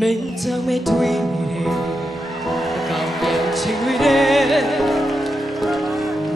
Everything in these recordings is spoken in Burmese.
မိန်ချမ်းမဲ့တွေးနေတယ်အကောင်ပြန်ချင်ွေတယ်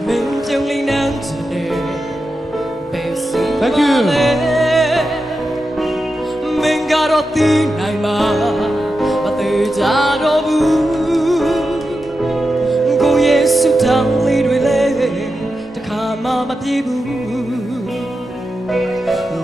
မိန်ကြုံလေးနန်းချင်တယ်ဘယ်စီ Thank you မင်းကတော့တီးနိုင်မှာမသေးကြတော့ဘူးကိုရဲ့ဆူတောင်းလေးတွေလဲတခါမှမပြေဘူး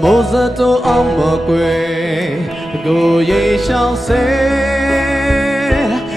မိုးစတော့အောင်မကွယ် ကိုရေရှောင်းစေ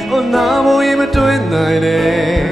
ဟိုနာမွေမတွင်နိုင်တဲ့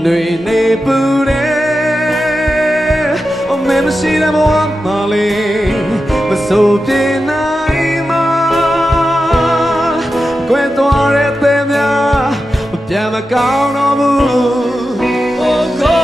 ຫນွေနေပူတဲ့ဟိုမဲမရှိတဲ့ဘဝမှာလေးမစိုးပြေနိုင်မှာကွယ်သွားတဲ့တဲ့များပြန်မကောင်းတော့ဘူး Oh go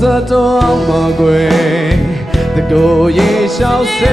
မိုးစတော်အောင်မကွယ်တကိုရေရှောင်းစေ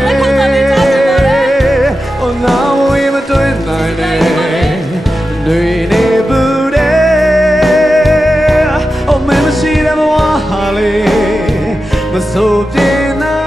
ဟိုနာဝေးမတွင်နိုင်နဲ့တွေနေဘူးတဲ့ဟိုမမရှိတဲ့ဘဝဟာလေမဆိုပြေနို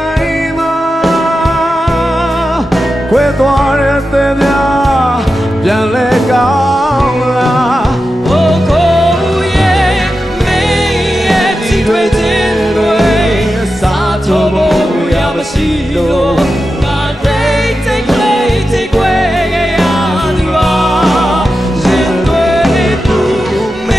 vacío.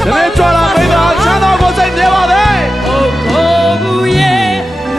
ဒီနေ့ကြွလာမိတာချမ်းသာကိုစိတ်နေပါစေ Oh oh yeah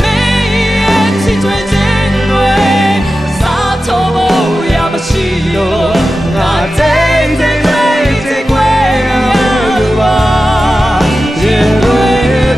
me yeah ချစ်တွေချင်းတွေစားတော့ဖို့ရမရှိတော့ငါ take take take take way ရပါရင်တွေ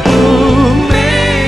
ပူ me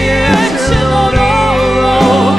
yeah ချစ်လို့တော့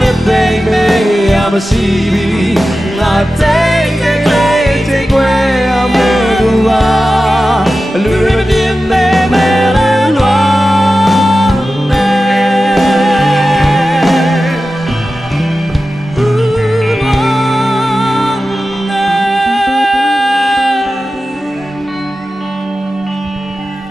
မသိမေရမရှိဘူးငါ take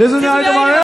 ကျေးဇူးများတင်ပါတယ်